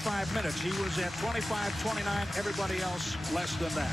Five minutes. He was at 25, 29. Everybody else less than that.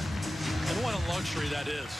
And what a luxury that is.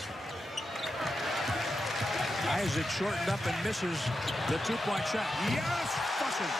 Isaac shortened up and misses the two-point shot. Yes, fusses.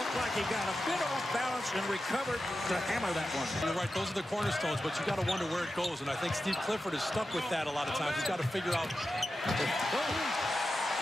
Looked like he got a bit off balance and recovered to hammer that one. You're right, those are the cornerstones, but you got to wonder where it goes. And I think Steve Clifford is stuck with that a lot of times. He's got to figure out.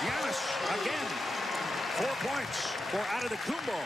Giannis again. Four points for Antetokounmpo.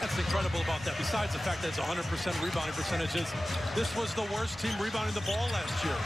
That's incredible about that. Besides the fact that it's 100% rebounding percentages, this was the worst team rebounding the ball last year.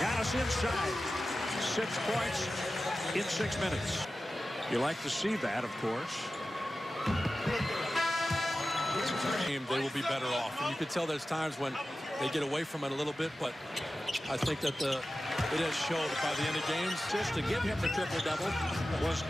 Giannis inside. Six points in six minutes. You like to see that, of course. They will be better off. And you can tell there's times when they get away from it a little bit, but I think that the it has showed by the end of games. Just to give him the triple-double was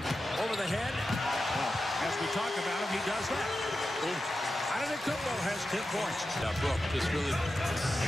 over the head. Well, as we talk about him, he does that. Antetokounmpo has 10 points. Yeah, Brook just really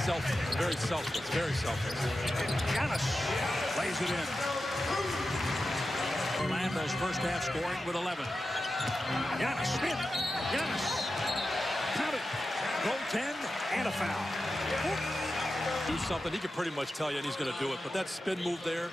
self, very selfless, very selfless. Giannis lays it in. Orlando's first half scoring with 11. Giannis, Smith, Giannis. Count it. Goaltend and a foul. Do something. He can pretty much tell you, and he's going to do it. But that spin move there,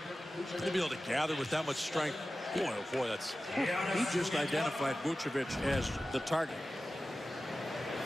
to be able to gather with that much strength, boy, oh boy, that's... He just identified Vucevic as the target.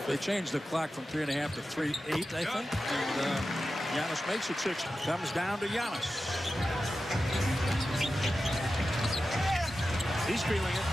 They changed the clock from three and a half to three eight, I think. And uh, Giannis makes it six. Comes down to Giannis. He's feeling it.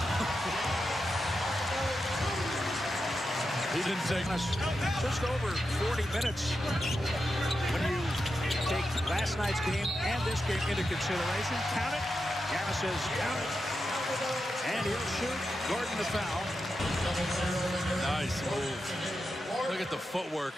he didn't take us just over 40 minutes last night's game and this game into consideration. Count it. Giannis says count it. And he'll shoot. Gordon the foul. Nice move. Look at the footwork.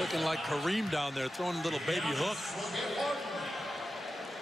Looking like Kareem down there, throwing a little baby hook.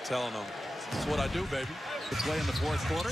Telling him, that's what I do, baby. The play in the fourth quarter.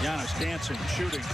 Giannis dancing, shooting.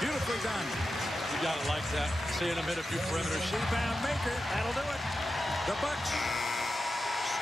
Beautifully done. You got it like that. Seeing him hit a few perimeter shots. Rebound maker. That'll do it. The Bucks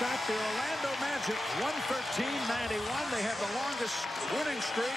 stop the Orlando Magic 113-91. They have the longest winning streak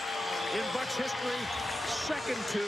in Bucks history, second to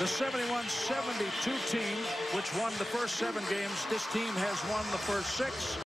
the 71-72 team, which won the first seven games. This team has won the first six.